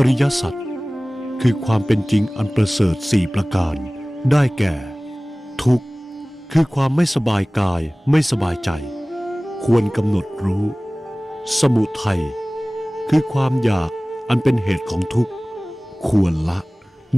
อริยสัจคือความเป็นจริงอันประเสริฐสี่ประการ ได้แก่ ทุกข์คือความไม่สบายกายไม่สบายใจ ควรกำหนดรู้ สมุทัยคือความอยากอันเป็นเหตุของทุกข์ ควรละ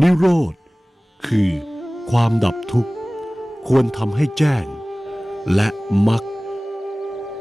นิโรธ คือ ความดับทุกข์ ควรทำให้แจ้ง และมรรค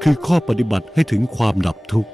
คือข้อปฏิบัติให้ถึงความดับทุกข์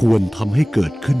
ควรทำให้เกิดขึ้น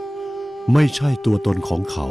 ไม่ใช่ตัวตนของเขา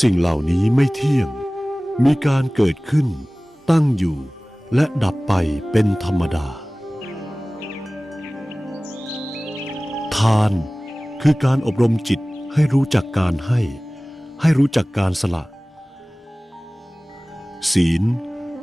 สิ่งเหล่านี้ไม่เที่ยง มีการเกิดขึ้น ตั้งอยู่ และดับไปเป็นธรรมดา ทานคือการอบรมจิตให้รู้จักการให้ ให้รู้จักการสละ ศีล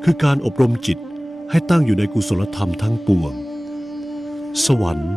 คือการอบรมจิตให้ตั้งอยู่ในกุศลธรรมทั้งปวง สวรรค์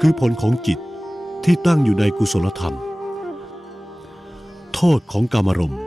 คือผลของจิต ที่ตั้งอยู่ในกุศลธรรม โทษของกามารมณ์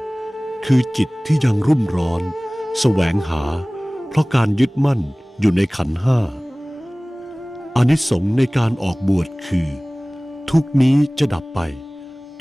คือจิตที่ยังรุ่มร้อน แสวงหา เพราะการยึดมั่นอยู่ในขันห้าอานิสงส์ในการออกบวชคือ ทุกนี้จะดับไป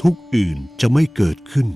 ทุกอื่นจะไม่เกิดขึ้น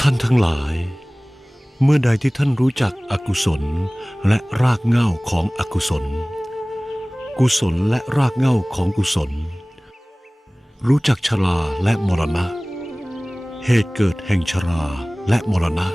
ท่านทั้งหลาย เมื่อใดที่ท่านรู้จักอกุศลและรากเหง้าของอกุศล กุศลและรากเหง้าของกุศล รู้จักชราและมรณะ เหตุเกิดแห่งชราและมรณะ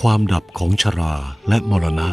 ความดับของชราและมรณะ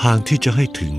ทางที่จะให้ถึง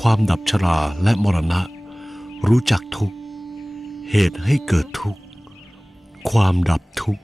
ความดับชราและมรณะ รู้จักทุกเหตุให้เกิดทุกความดับทุก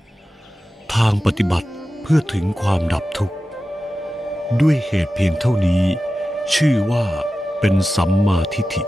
ทางปฏิบัติ เพื่อถึงความดับทุกข์ ด้วยเหตุเพียงเท่านี้ ชื่อว่าเป็นสัมมาทิฏฐิ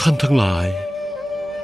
ท่านทั้งหลาย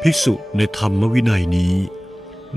ภิกษุในธรรมวินัยนี้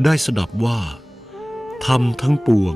ได้สดับว่า ธรรมทั้งปวง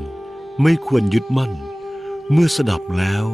ไม่ควรยึดมั่น เมื่อสดับแล้ว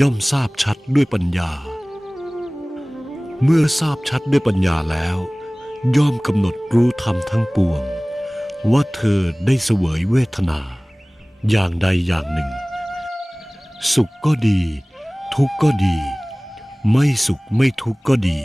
ย่อมทราบชัดด้วยปัญญา เมื่อทราบชัดด้วยปัญญาแล้ว ย่อมกำหนดรู้ธรรมทั้งปวง ว่าเธอได้เสวยเวทนา อย่างใดอย่างหนึ่ง สุขก็ดี ทุกข์ก็ดี ไม่สุขไม่ทุกข์ก็ดี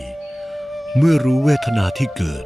เมื่อรู้เวทนาที่เกิด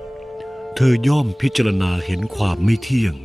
เธอย่อมพิจารณาเห็นความไม่เที่ยง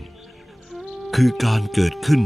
คือการเกิดขึ้น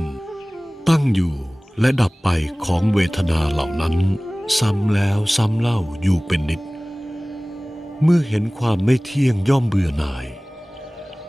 ตั้งอยู่และดับไปของเวทนาเหล่านั้น ซ้ำแล้วซ้ำเล่าอยู่เป็นนิด เมื่อเห็นความไม่เที่ยงย่อมเบื่อหน่าย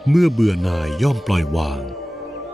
เมื่อเบื่อหน่ายย่อมปล่อยวาง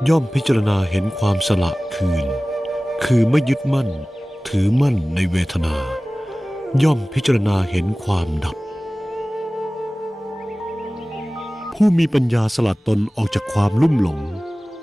ย่อมพิจารณาเห็นความสละคืน คือไม่ยึดมั่น ถือมั่นในเวทนา ย่อมพิจารณาเห็นความดับ ผู้มีปัญญาสลัดตนออกจากความลุ่มหลง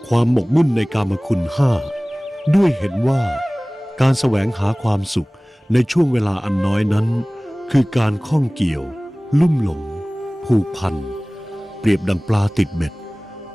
ความหมกมุ่นในกามคุณห้า ด้วยเห็นว่า การแสวงหาความสุขในช่วงเวลาอันน้อยนั้น คือการข้องเกี่ยว ลุ่มหลง ผูกพัน เปรียบดังปลาติดเบ็ด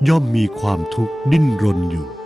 ย่อมมีความทุกข์ดิ้นรนอยู่